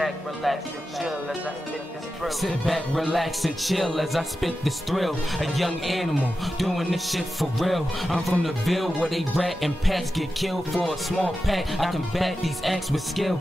back, relax, and chill as I spit this thrill. Sit back, relax, and chill as I spit this thrill. A young animal doing this shit for real. I'm from the Ville where they rat and pets get killed for a small pack. I can back these acts with skill.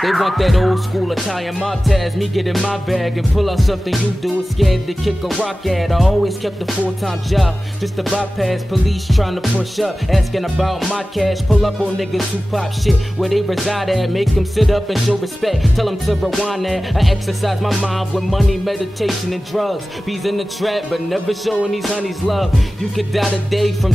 They want that old school Italian mob taz. Me get in my bag and pull out something you do. Scared to kick a rock at. I always kept a full time job just to bypass police trying to push up. Asking about my cash. Pull up on niggas who pop shit where they reside at. Make them sit up and show respect. Tell them to rewind that. I exercise my mind with money, meditation, and drugs. Bees in the trap, but never showing these honeys love. You could die today from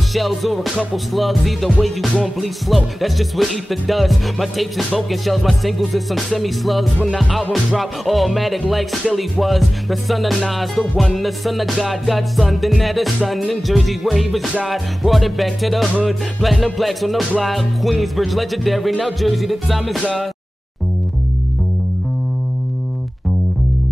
shells or a couple slugs. Either way, you gon' bleed slow. That's just what ether does. My tapes is Vulcan shells, my singles is some semi slugs. When the album drop, automatic like Stilly was. The son of Nas, the one, the son of God. Godson, then had a son in Jersey where he reside. Brought it back to the hood. Platinum plaques on the block. Queensbridge, legendary. Now Jersey, the time is ours.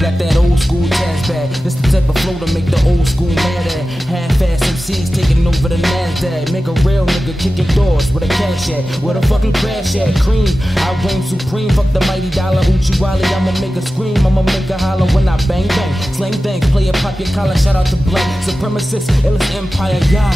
Got that old school jazz bag. This the type of flow to make the old school mad at. Half-ass MCs taking over the Nasdaq. Make a real nigga kicking doors with a cash at. Where the fucking crash at? Cream. I reign supreme. Fuck the mighty dollar. Uchi Wally. I'ma make a scream. I'ma make a holler when I bang bang. Slang things. Play a pop your collar. Shout out to Blank. Supremacist. Illest empire. Yeah.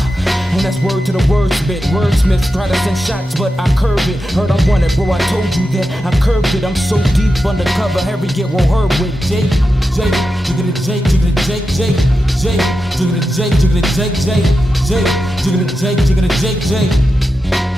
And that's word to the wordsmith. Wordsmith. Try to send shots, but I curve it. Heard I want it, bro. I told you that I curved it. I'm so deep undercover. Harry get won't hurt with Jake. Jake, jigga the Jake, jigga the Jake, Jake, Jake, jigga the Jake, jigga the Jake, Jake, Jake, jigga the Jake, jigga the Jake, Jake.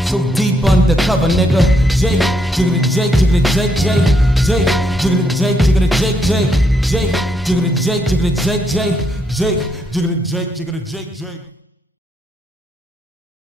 So deep undercover, nigga. Jake, jigga the Jake, jigga the Jake, Jake, Jake, jigga the Jake, jigga the Jake, Jake, Jake, jigga the Jake, jigga the Jake, Jake, Jake, jigga the Jake, jigga the Jake, Jake.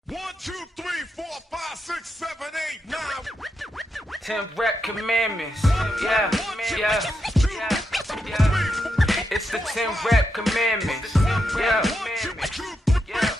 One, two, three, four, five, six, seven, eight, nine. Ten rap commandments. Yeah, yeah, yeah. It's the ten rap commandments. Yeah, yeah.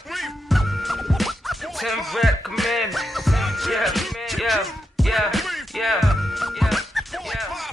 Ten rap commandments. Yeah, yeah, yeah, yeah, yeah, yeah.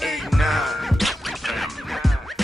Eight, nine.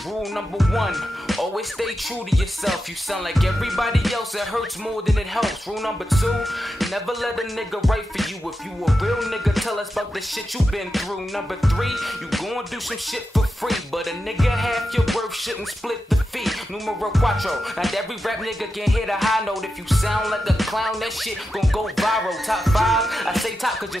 Rule number one. Always stay true to yourself. You sound like everybody else. It hurts more than it helps. Rule number two. Never let a nigga write for you. If you a real nigga, tell us about the shit you been through. Number three. You gon' do some shit for free. But a nigga half your worth shouldn't split the fee. Numero cuatro. Not every rap nigga can hit a high note. If you sound like a clown, that shit gon' go viral. Top five. I say top cause your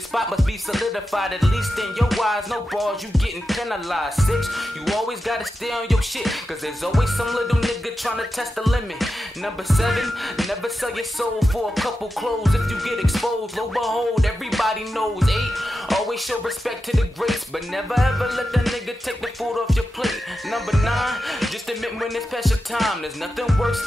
spot must be solidified. At least in your eyes. No balls, you getting penalized. Six. You always gotta stay on your shit. Cause there's always some little nigga trying to test the limit. Number seven, never sell your soul for a couple clothes if you get exposed. Lo behold, everybody knows. Eight, always show respect to the greats, but never ever let that nigga take the food off your plate. Number nine, just admit when it's past your time. There's nothing worse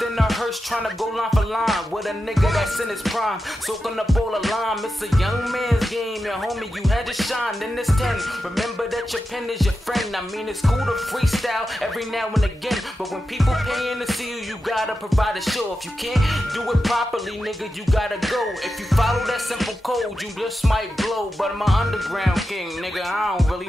than a hearse trying to go line for line with a nigga that's in his prime. Soaking up all the lime, it's a young man's game, and homie, you had to shine. Then it's 10. Remember that your pen is your friend. I mean, it's cool to freestyle every now and again, but when people paying to see you, you gotta provide a show. If you can't do it properly, nigga, you gotta go. If you follow that simple code, you just might blow. But I'm an underground king, nigga, I don't really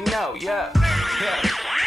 know. Yeah, yeah.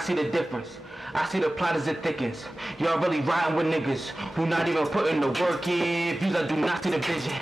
I see the difference. I see the plot as it thickens. Y'all really riding with niggas who not even putting the work in. Views I do not see the vision.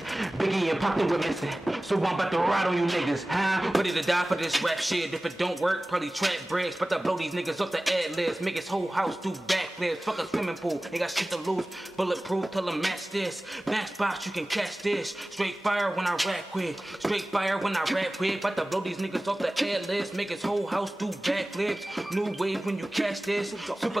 Biggie and Pop they were missing. So I'm about to ride on you niggas, huh? Ready to die for this rap shit. If it don't work, probably trap bricks. But I blow these niggas off the ad list. Make his whole house do backflips. Fuck a swimming pool. Ain't got shit to lose. Bulletproof, tell them match this. Matchbox, you can catch this. Straight fire when I rap quick. Straight fire when I rap quick. About to blow these niggas off the ad list. Make his whole house do backflips. New wave when you catch this. Super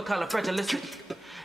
califragilistic.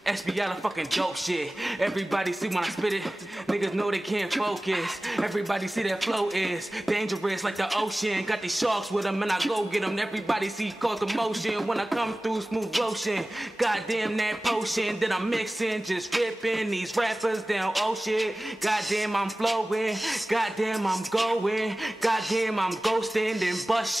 SBL fucking dope shit. Everybody see when I spit it. Niggas know they can't focus. Everybody see that flow is dangerous like the ocean. Got these sharks with them and I go get them. Everybody see cause commotion when I come through smooth motion. Goddamn that potion that I'm mixing. Just ripping these rappers down. Oh shit. Goddamn I'm flowing. Goddamn I'm going. Goddamn I'm ghosting. Then bust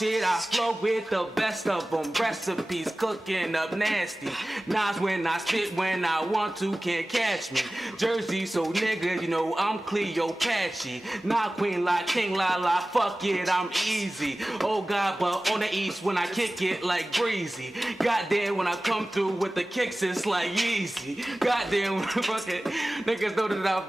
shit. I flow with the best of them. Recipes cooking up nasty. Nas when I spit when I want to, can't catch me. Jersey, so nigga, you know I'm Cleopatra. Not Queen like King La La, fuck it, I'm easy. Oh God, but on the east when I kick it like breezy. Goddamn, when I come through with the kicks, it's like easy. Goddamn, fuck it. niggas know that I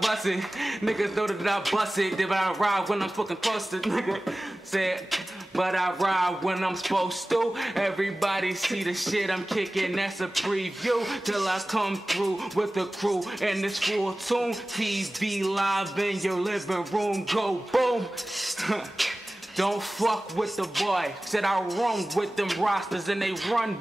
bust it. Niggas know that I bust it. Then I ride when I'm fucking posted, nigga. Said, but I ride when I'm supposed to. Everybody see the shit I'm kicking, that's a preview. Till I come come through with the crew and this full tune. TV live in your living room, go boom. Don't fuck with the boy. Said I run with them rosters and they run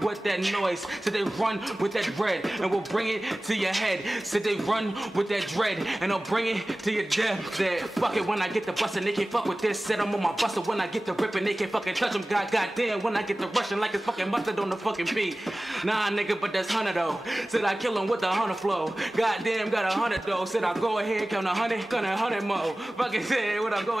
with that noise. Said they run with that bread and we'll bring it to your head. Said they run with that dread and I'll bring it to your death. Said fuck it when I get the bustin', they can't fuck with this. Said I'm on my buster when I get the rippin', they can't fucking touch them. God goddamn when I get the rushing like it's fucking mustard on the fucking beat. Nah nigga, but that's hundred though. Said I kill him with the hundred flow. Goddamn got a hundred though. Said I go ahead count a hundred, count a hundred more. Fucking said when I go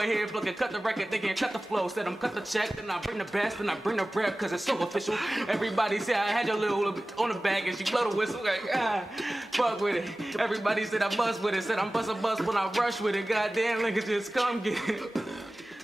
ahead fucking cut the record, they can't cut the flow. Said I'm cut the check, then I bring the best, then I bring the bread, cause it's so official. Everybody said I had your little on the bag and she blow the whistle. Like, ah, fuck with it. Everybody said I bust with it, said I'm bust a bust when I rush with it. Goddamn, niggas just come get it.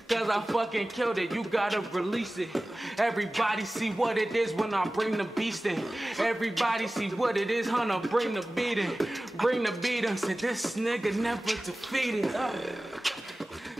Cause I fucking killed it, you gotta release it. Everybody see what it is when I bring the beast in. Everybody see what it is, Hunter, bring the beat in. Bring the beat in. Said this nigga never defeated. Uh.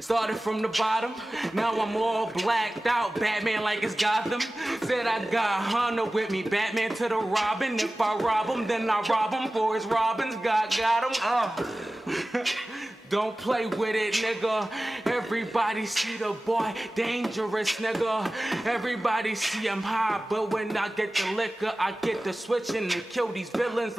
Started from the bottom, now I'm all blacked out. Batman like it's Gotham. Said I got Hunter with me, Batman to the Robin. If I rob him, then I rob him for his Robins. God got him. Uh. Don't play with it, nigga. Everybody see the boy dangerous, nigga. Everybody see I'm high, but when I get the liquor, I get the switching and kill these villains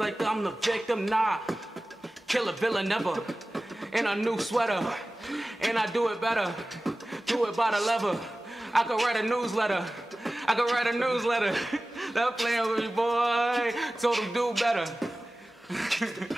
like I'm the victim. Nah, kill a villain never. In a new sweater and I do it better. Do it by the lever. I could write a newsletter. I could write a newsletter. Stop playing with me, boy. Told him do better.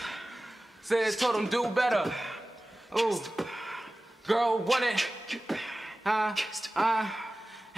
Said told him do better. Ooh, girl want it. Uh, uh,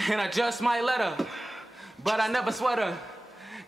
and I just might let her, but I never sweat her.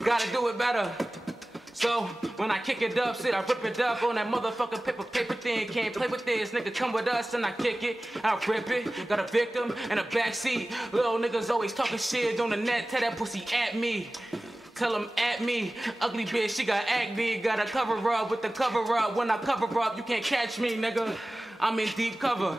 Gotta do it better. So when I kick it up, sit, I rip it up on that motherfucking paper paper thing. Can't play with this, nigga. Come with us and I kick it, I rip it. Got a victim in a backseat. Little niggas always talking shit on the net. Tell that pussy at me. Tell him at me. Ugly bitch, she got acne. Gotta cover up with the cover up. When I cover up, you can't catch me, nigga. I'm in deep cover.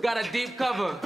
Got a deep cover.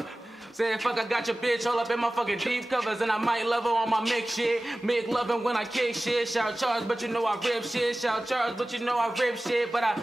Say fuck, I got your bitch all up in my fucking deep covers, and I might love her on my mix shit. Make loving when I kick shit. Shout charge, but you know I rip shit. Shout charge, but you know I rip shit. But I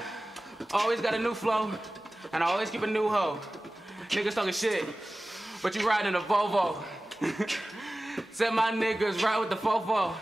always got a new flow, and I always keep a new hoe. Niggas talking shit, but you riding in a Volvo. Said my niggas ride with the fofo.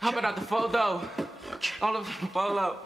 Hopping out the photo. On the polo.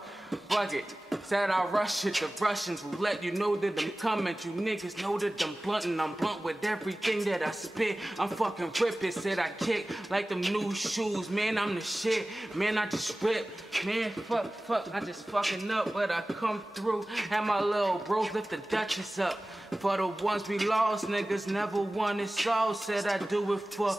Fuck it. Said I rush it, the Russians will let you know that I'm coming. You niggas know that I'm blunt and I'm blunt with everything that I spit. I'm fucking ripping, said I kick like them new shoes. Man, I'm the shit. Man, I just rip. Man, fuck, fuck, I just fucking up, but I come through. Had my little bros lift the Duchess up. For the ones we lost, niggas never won it so. Said I do it for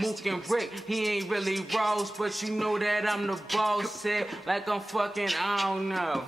Mook and Rick. He ain't really Rose, but you know that I'm the boss. Said like I'm fucking, I don't know.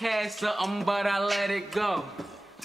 Had something, but I let it go.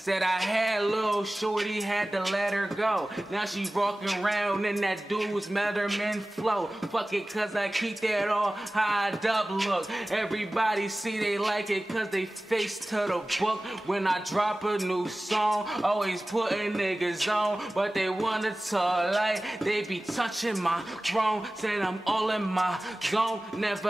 Said I had little shorty, had to let her go. Now she walking around in that dude's Letterman flow. Fuck it, cause I keep that all high up look. Everybody see they like it cause they face to the book. When I drop a new song, always putting niggas on. But they wanna talk like they be touching my throne. Said I'm all in my zone. Never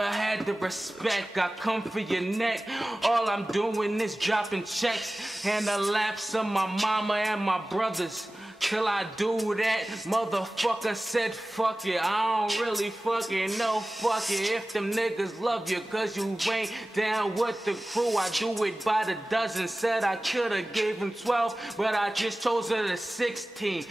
had the respect. I come for your neck. All I'm doing is dropping checks and the laps of my mama and my brothers. Till I do that. Motherfucker said fuck it. I don't really fucking know fuck it. If them niggas love you cause you ain't down with the crew, I do it by the dozen. Said I coulda gave him 12, but I just chose her to 16.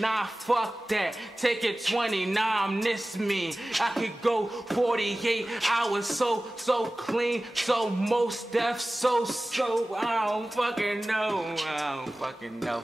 Nah, fuck that. Take it 20, nah, I'm this mean. I could go 48 hours so, so clean, so most deaf, so, so, I don't fucking know. I don't fucking know.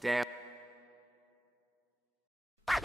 Damn.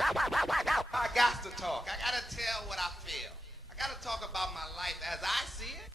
I got to talk. I got to tell what I feel. I got to talk about my life as I see it.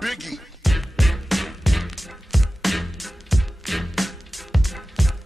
Biggie.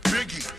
Biggie.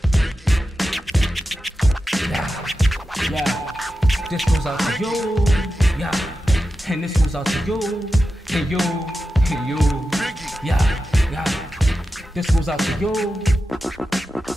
Yeah, yeah. this goes out to you. Yeah, and this goes out to you. And you, and you. Biggie. Yeah, yeah. This goes out to you.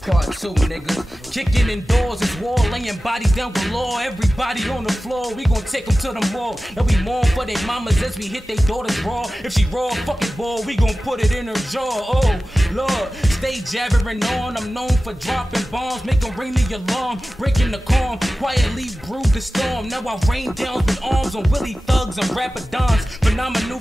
Part two, niggas. Kicking in doors is war, laying bodies down below. Everybody on the floor, we gon' take them to the mall. And we mourn for their mamas as we hit their daughters raw. If she raw, fucking ball, we gon' put it in her jaw. Oh, Lord, stay jabbering on. I'm known for dropping bombs, make 'em ring the alarm, breaking the calm. Quietly brew the storm. Now I rain down with arms on Willie thugs and rapadons. Phenomenal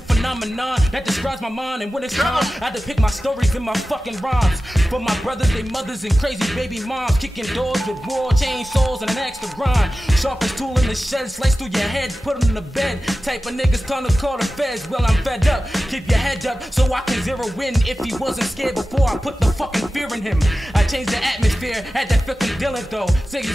phenomenon that describes my mind. And when it's time, I pick my stories in my fucking rhymes. For my brothers, they mothers, and crazy baby moms. Kicking doors with raw chainsaws and an extra grind. Sharpest tool in the shed, slice through your head, put in the bed. Type of niggas turn to call the feds. Well, I'm fed up. Keep your head up so I can zero in. If he wasn't scared before, I put the fucking fear in him. I changed the atmosphere, had that fucking Dylan though. Say you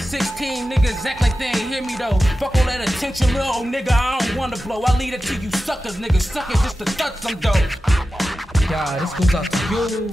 16 niggas act like they ain't hear me though. Fuck all that attention, little nigga. I don't wanna blow. I lead it to you suckers, niggas. Suckers just to touch some dough. Yeah, this goes out to you.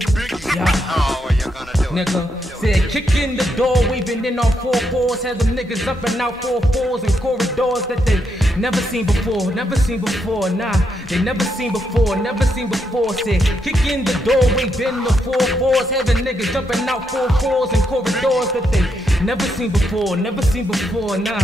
Yeah. Oh, you gonna do? Nigga said kick in the door, waving in on four fours, had them niggas up and out four fours in corridors that they never seen before, never seen before, nah, they never seen before, never seen before. Said kick in the door, waving the four fours, having niggas jumping out four fours in corridors that they never seen before, never seen before, nah.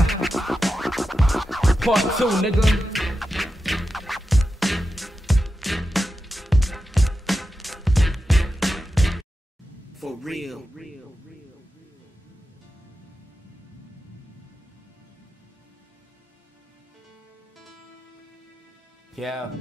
Part two, nigga. For real. Yeah.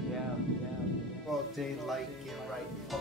All day like get right, fuck.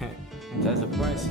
That's a prince.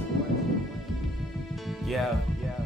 Yeah. I'm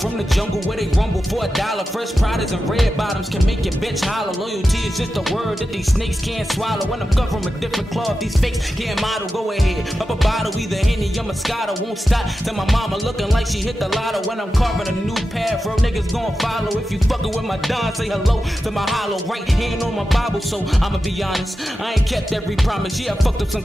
from the jungle where they rumble for a dollar. Fresh Pradas and red bottoms can make your bitch holler. Loyalty is just a word that these snakes can't swallow. When I'm cut from a different cloth, these fakes can't model. Go ahead, up a bottle, either Henny or Moscato. Won't stop till my mama looking like she hit the lotto. When I'm carving a new path, bro, niggas gon' follow. If you fucking with my Don, say hello to my hollow. Right hand on my Bible, so I'ma be honest. I ain't kept every promise. Yeah, I fucked up some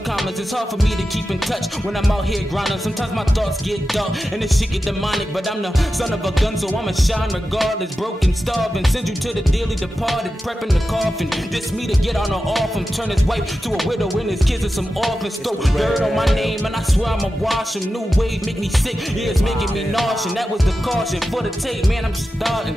comments. It's hard for me to keep in touch when I'm out here grinding. Sometimes my thoughts get dark and this shit get demonic, but I'm the son of a gun, so I'ma shine regardless. Broken, starving, send you to the dearly departed, prepping the coffin. This me to get on or off him, turn his wife to a widow and his kids are some orphans. Throw dirt on my name, and I swear I'ma wash him. New wave make me sick, yeah, it's making me nauseous. That was the caution for the tape, man. I'm starting.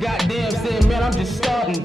Goddamn, said, man, I'm just starting.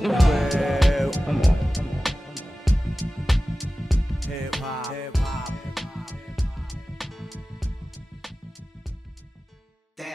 Hip hop, hip hop.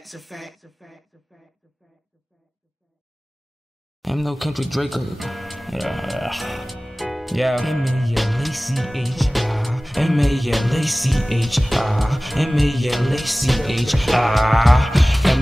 That's a fact. I'm no Kendrick Drake. Yeah. Yeah. M-A-L-A-C-H-I. M-A-L-A-C-H-I. M-A-L-A-C-H-I.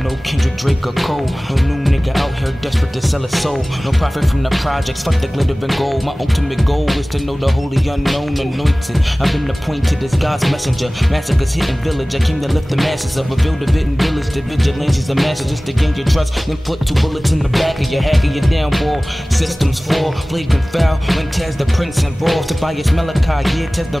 No Kendrick Drake or Cole. No new nigga out here desperate to sell his soul. No profit from the projects, fuck the glitter and gold. My ultimate goal is to know the holy unknown anointed. I've been appointed as God's messenger. Massacres hitting village. I came to lift the masses up. Reveal the bitten village. The vigilantes, the masses just to gain your trust. Then put two bullets in the back of your hack of your down ball. Systems fall, flagrant foul. When Taz the prince involved. Tobias Malachi, yeah, Taz the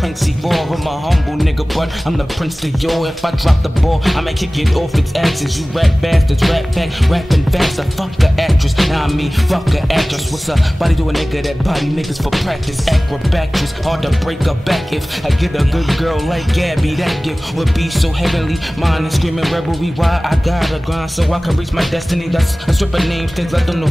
prince evolved. I'm a humble nigga, but I'm the prince to your. If I drop the ball, I might kick it off its axis. You rap bastards, rap back, rapping fast. I fuck the actress, now I mean fuck the actress. What's up? Body do a nigga that body niggas for practice. Acrobatress, hard to break her back if I get a good girl like Gabby. That gift would be so heavenly. Mine is screaming revelry. Why I gotta grind so I can reach my destiny. That's a stripper name, things left on the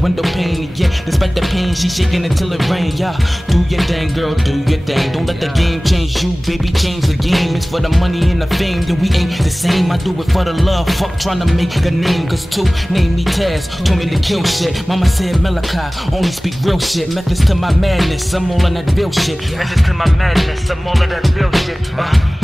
window pane. Yeah, despite the pain, she shaking until it rain. Yeah, do your thing, girl, do your thing. Don't let the game change you, baby. Change the game. It's for the money and the fame. Then we ain't the same. I do it for the love. Fuck trying to make a name. Cause two name me Taz. Told me to kill shit. Mama said Malachi. Only speak real shit. Methods to my madness. I'm all in that real shit. Methods to my madness. I'm all in that real shit. Uh.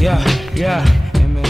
Yeah, yeah. Amen.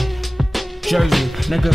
Jersey, nigga.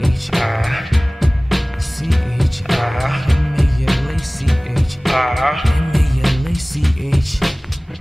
H I C H I M A L A C H I M A L A C H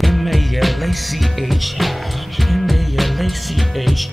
M A L A C H M A L A C H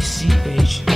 M A L A C H